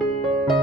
you